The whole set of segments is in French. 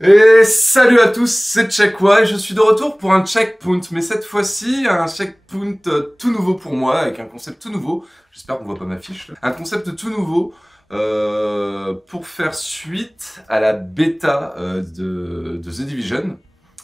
Et salut à tous, c'est Checkwa et je suis de retour pour un checkpoint, mais cette fois-ci un checkpoint euh, tout nouveau pour moi, avec un concept tout nouveau, j'espère qu'on voit pas ma fiche, un concept tout nouveau euh, pour faire suite à la bêta euh, de, The Division,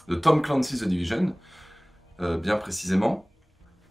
de Tom Clancy The Division, bien précisément,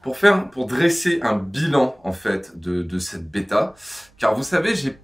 pour faire, pour dresser un bilan en fait de, de cette bêta, car vous savez j'ai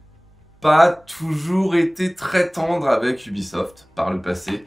pas toujours été très tendre avec Ubisoft par le passé.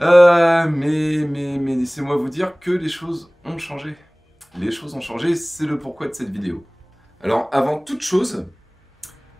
Euh, mais mais, laissez-moi vous dire que les choses ont changé. Les choses ont changé, c'est le pourquoi de cette vidéo. Alors avant toute chose,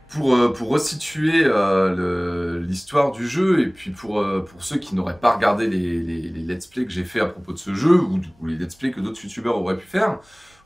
pour, euh, pour resituer euh, l'histoire du jeu, et puis pour, ceux qui n'auraient pas regardé les, let's play que j'ai fait à propos de ce jeu, ou, ou les let's play que d'autres youtubeurs auraient pu faire,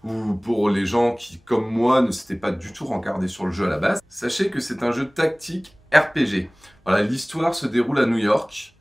ou pour les gens qui, comme moi, ne s'étaient pas du tout rencardés sur le jeu à la base, sachez que c'est un jeu tactique RPG. Voilà, l'histoire se déroule à New York,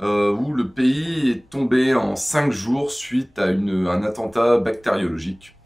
euh, où le pays est tombé en 5 jours suite à un attentat bactériologique.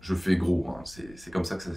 Je fais gros, hein, c'est comme ça que ça...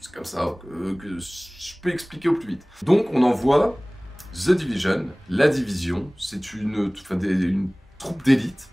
c'est comme ça que, je peux expliquer au plus vite. Donc on envoie The Division, la division, c'est une, une troupe d'élite,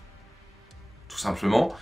tout simplement,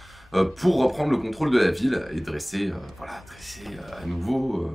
pour reprendre le contrôle de la ville et dresser, euh, voilà, dresser euh, à nouveau,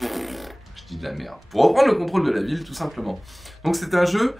je dis de la merde, pour reprendre le contrôle de la ville tout simplement. Donc c'est un jeu,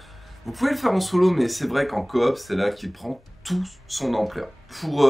vous pouvez le faire en solo, mais c'est vrai qu'en coop, c'est là qu'il prend tout son ampleur. Pour,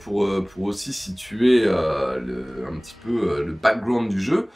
pour, pour aussi situer un petit peu le background du jeu,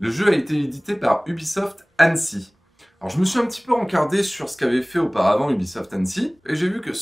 le jeu a été édité par Ubisoft Annecy. Alors je me suis un petit peu encardé sur ce qu'avait fait auparavant Ubisoft Annecy, et j'ai vu que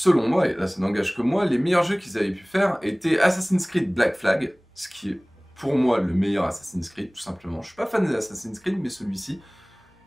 selon moi, et là ça n'engage que moi, les meilleurs jeux qu'ils avaient pu faire étaient Assassin's Creed Black Flag, ce qui est pour moi le meilleur Assassin's Creed, tout simplement. Je suis pas fan des Assassin's Creed, mais celui-ci,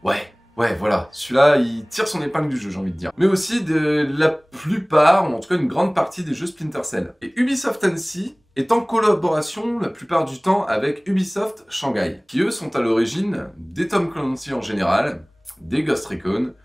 ouais, ouais, voilà. Celui-là, il tire son épingle du jeu, j'ai envie de dire. Mais aussi de la plupart, ou en tout cas une grande partie des jeux Splinter Cell. Et Ubisoft Annecy est en collaboration la plupart du temps avec Ubisoft Shanghai, qui eux sont à l'origine des Tom Clancy en général, des Ghost Recon,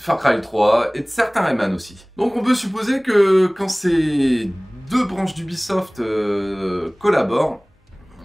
Far Cry 3 et de certains Rayman aussi. Donc on peut supposer que quand ces deux branches d'Ubisoft euh, collaborent,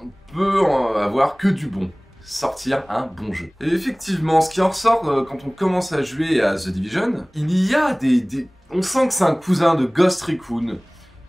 on peut avoir que du bon sortir un bon jeu. Et effectivement, ce qui en ressort euh, quand on commence à jouer à The Division, il y a des... On sent que c'est un cousin de Ghost Recon,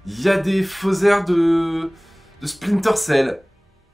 il y a des faux airs de, de Splinter Cell.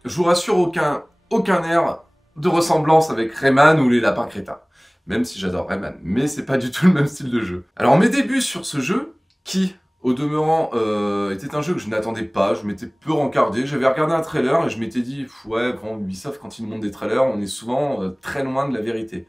Je vous rassure, aucun, aucun air de ressemblance avec Rayman ou les lapins crétins même si j'adore Rayman, mais c'est pas du tout le même style de jeu. Alors mes débuts sur ce jeu, qui au demeurant euh, était un jeu que je n'attendais pas, je m'étais peu rencardé, j'avais regardé un trailer et je m'étais dit, ouais, quand Ubisoft, quand ils montrent des trailers, on est souvent euh, très loin de la vérité,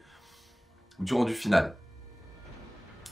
du rendu final.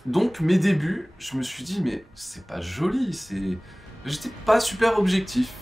Donc mes débuts, je me suis dit, mais c'est pas joli, c'est... J'étais pas super objectif.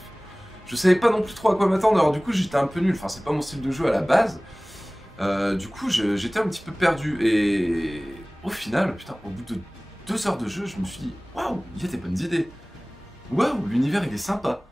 Je savais pas non plus trop à quoi m'attendre, alors du coup j'étais un peu nul, enfin c'est pas mon style de jeu à la base, euh, du coup, j'étais un petit peu perdu. Et au final, putain, au bout de deux heures de jeu, je me suis dit, waouh, il y a des bonnes idées. Waouh, l'univers il est sympa.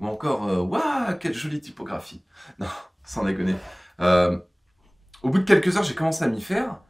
Ou encore, euh, waouh, quelle jolie typographie. Non, sans déconner. Euh, au bout de quelques heures, j'ai commencé à m'y faire,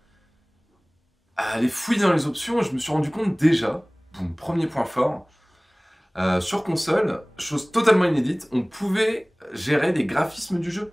à aller fouiller dans les options, et je me suis rendu compte déjà, mon premier point fort, sur console, chose totalement inédite, on pouvait gérer les graphismes du jeu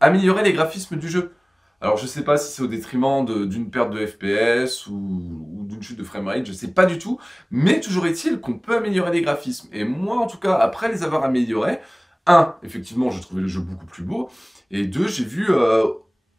améliorer les graphismes du jeu. Alors je sais pas si c'est au détriment d'une perte de FPS ou, d'une chute de framerate, je sais pas du tout, mais toujours est-il qu'on peut améliorer les graphismes. Et moi en tout cas, après les avoir améliorés, un, effectivement j'ai trouvé le jeu beaucoup plus beau, et deux, j'ai vu euh,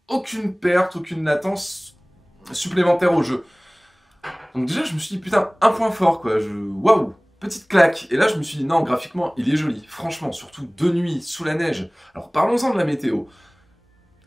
aucune perte, aucune latence supplémentaire au jeu. Donc déjà je me suis dit putain, un point fort quoi, waouh Petite claque. Et là, je me suis dit, non, graphiquement, il est joli. Franchement, surtout de nuit, sous la neige. Alors, parlons-en de la météo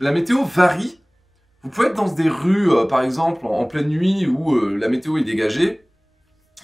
la météo varie. Vous pouvez être dans des rues, euh, par exemple, en, pleine nuit, où euh, la météo est dégagée.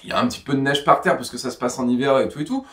Il y a un petit peu de neige par terre, parce que ça se passe en hiver et tout et tout.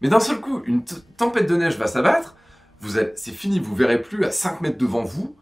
Mais d'un seul coup, une tempête de neige va s'abattre. C'est fini, vous verrez plus à 5 mètres devant vous.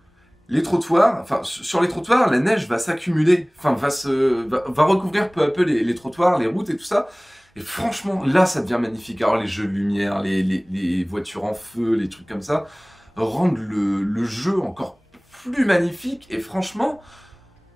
Les trottoirs, enfin, sur les trottoirs, la neige va s'accumuler, enfin, va, se, va, recouvrir peu à peu les, trottoirs, les routes et tout ça. Et franchement, là, ça devient magnifique. Alors, les jeux de lumière, les, les voitures en feu, les trucs comme ça rendent le, jeu encore plus magnifique. Et franchement,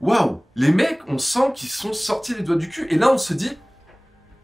waouh Les mecs, on sent qu'ils sont sortis les doigts du cul. Et là, on se dit,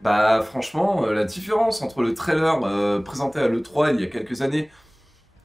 bah franchement, euh, la différence entre le trailer euh, présenté à l'E3 il y a quelques années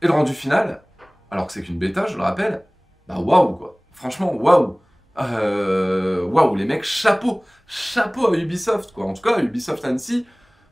et le rendu final, alors que c'est qu'une bêta, je le rappelle, bah waouh quoi. Franchement, waouh euh, waouh, les mecs, chapeau, chapeau à Ubisoft, quoi. En tout cas, Ubisoft Annecy,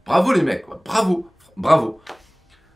bravo les mecs, quoi. Bravo, bravo.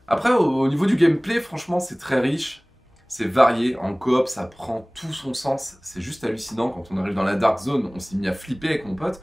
Après, au, niveau du gameplay, franchement, c'est très riche, c'est varié. En coop, ça prend tout son sens. C'est juste hallucinant. Quand on arrive dans la Dark Zone, on s'est mis à flipper avec mon pote.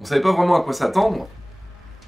On savait pas vraiment à quoi s'attendre.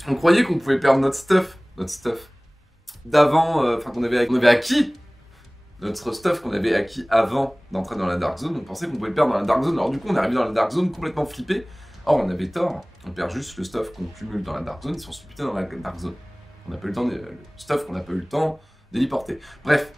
On croyait qu'on pouvait perdre notre stuff, notre stuff d'avant, euh, enfin qu'on avait, avait acquis notre stuff qu'on avait acquis avant d'entrer dans la Dark Zone, on pensait qu'on pouvait le perdre dans la Dark Zone. Alors du coup, on est arrivé dans la Dark Zone complètement flippé. Or, on avait tort. On perd juste le stuff qu'on cumule dans la Dark Zone, ils sont supputés dans la Dark Zone. On n'a pas eu le temps, de, le stuff qu'on n'a pas eu le temps d'héliporter. Bref.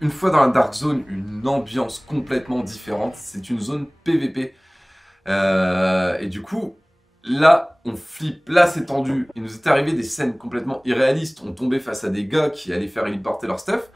Une fois dans la Dark Zone, une ambiance complètement différente. C'est une zone PVP. Euh, et du coup, là, on flippe, là c'est tendu. Il nous est arrivé des scènes complètement irréalistes. On tombait face à des gars qui allaient faire héliporter leur stuff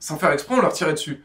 sans faire exprès, on leur tirait dessus.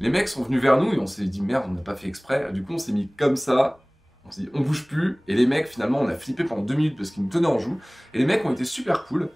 Les mecs sont venus vers nous et on s'est dit merde, on n'a pas fait exprès. Du coup, on s'est mis comme ça. On s'est dit on bouge plus. Et les mecs, finalement, on a flippé pendant deux minutes parce qu'ils nous tenaient en joue. Et les mecs ont été super cool.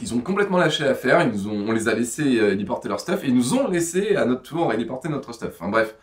Ils ont complètement lâché l'affaire. Ils nous on les a laissés euh, leur stuff et ils nous ont laissé à notre tour héliporter notre stuff. Enfin bref.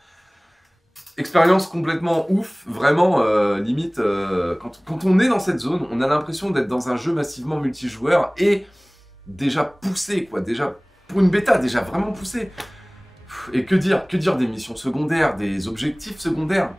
Expérience complètement ouf, vraiment euh, limite. Euh, quand, quand on est dans cette zone, on a l'impression d'être dans un jeu massivement multijoueur et déjà poussé, quoi. Déjà pour une bêta déjà vraiment poussée. Et que dire Que dire des missions secondaires, des objectifs secondaires?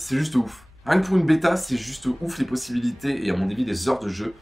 C'est juste ouf. Rien que pour une bêta, c'est juste ouf les possibilités et à mon avis les heures de jeu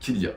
qu'il y a.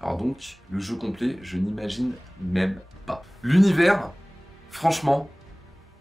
Alors donc, le jeu complet, je n'imagine même pas. L'univers, franchement,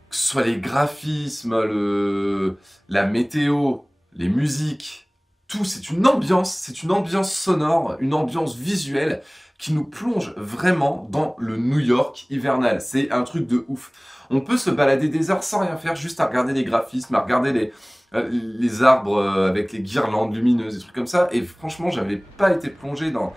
que ce soit les graphismes, la météo, les musiques, tout, c'est une ambiance, c'est une ambiance sonore, une ambiance visuelle qui nous plonge vraiment dans le New York hivernal. C'est un truc de ouf. On peut se balader des heures sans rien faire, juste à regarder les graphismes, à regarder les, euh, les arbres euh, avec les guirlandes lumineuses, des trucs comme ça. Et franchement, j'avais pas été plongé dans,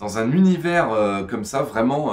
un univers euh, comme ça, vraiment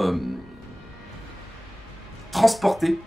transporté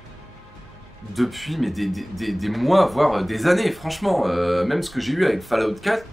depuis mais des, mois, voire des années. Franchement, même ce que j'ai eu avec Fallout 4,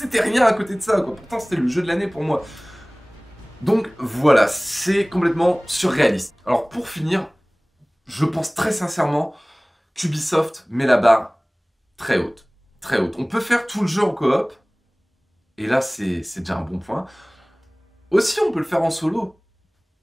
c'était rien à côté de ça, quoi. Pourtant, c'était le jeu de l'année pour moi. Donc voilà, c'est complètement surréaliste. Alors pour finir, je pense très sincèrement qu'Ubisoft met la barre très haute. Très haute. On peut faire tout le jeu en coop, et là c'est déjà un bon point. Aussi, on peut le faire en solo.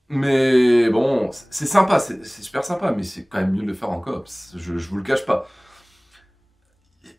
Mais bon, c'est sympa, c'est super sympa, mais c'est quand même mieux de le faire en coop, je, je vous le cache pas.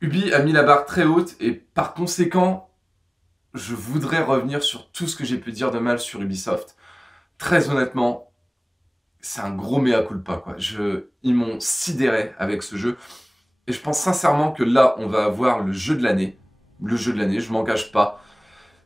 Ubi a mis la barre très haute et par conséquent, je voudrais revenir sur tout ce que j'ai pu dire de mal sur Ubisoft. Très honnêtement, c'est un gros mea culpa quoi. Je, ils m'ont sidéré avec ce jeu et je pense sincèrement que là, on va avoir le jeu de l'année. Le jeu de l'année, je m'engage pas.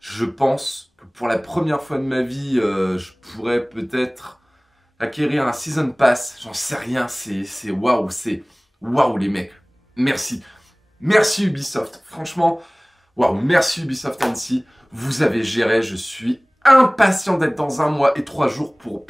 Je pense que pour la première fois de ma vie, euh, je pourrais peut-être acquérir un season pass. J'en sais rien. C'est waouh, c'est waouh les mecs. Merci. Merci Ubisoft. Franchement, waouh, merci Ubisoft Annecy. Vous avez géré. Je suis impatient d'être dans un mois et trois jours pour,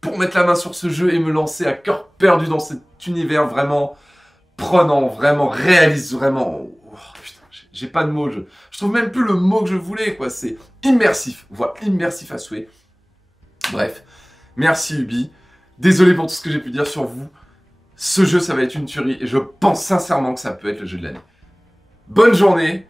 pour mettre la main sur ce jeu et me lancer à cœur perdu dans cet univers vraiment prenant, vraiment réaliste, vraiment. Oh, putain, j'ai pas de mots. Je, je trouve même plus le mot que je voulais, quoi. C'est immersif. Voilà, immersif à souhait. Bref, merci Ubi. Désolé pour tout ce que j'ai pu dire sur vous ce jeu, ça va être une tuerie et je pense sincèrement que ça peut être le jeu de l'année. Bonne journée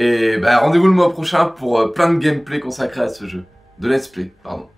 et bah, rendez-vous le mois prochain pour euh, plein de gameplay consacré à ce jeu. De let's play, pardon.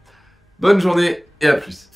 Bonne journée et à plus.